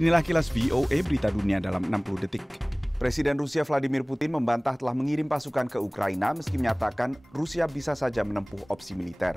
Inilah kilas VOA berita dunia dalam 60 detik. Presiden Rusia Vladimir Putin membantah telah mengirim pasukan ke Ukraina meski menyatakan Rusia bisa saja menempuh opsi militer.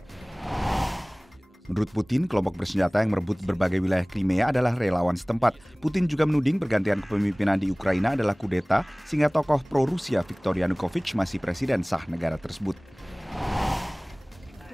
Menurut Putin, kelompok bersenjata yang merebut berbagai wilayah Crimea adalah relawan setempat. Putin juga menuding pergantian kepemimpinan di Ukraina adalah kudeta, sehingga tokoh pro-Rusia Viktor Yanukovych masih presiden sah negara tersebut.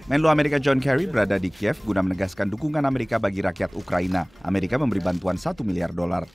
Menlu Amerika John Kerry berada di Kiev guna menegaskan dukungan Amerika bagi rakyat Ukraina. Amerika memberi bantuan 1 miliar dolar.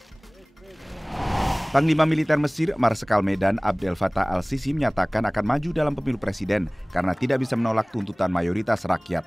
Panglima Militer Mesir Marsekal Medan Abdel Fattah al-Sisi menyatakan akan maju dalam pemilu presiden karena tidak bisa menolak tuntutan mayoritas rakyat.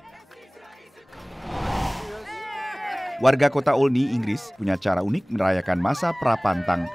Warga kota Olney, Inggris punya cara unik merayakan masa prapantang.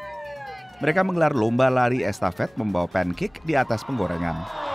Mereka menggelar lomba lari estafet membawa pancake di atas penggorengan.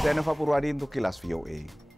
Saya Nova Purwadi untuk Kilas VOA.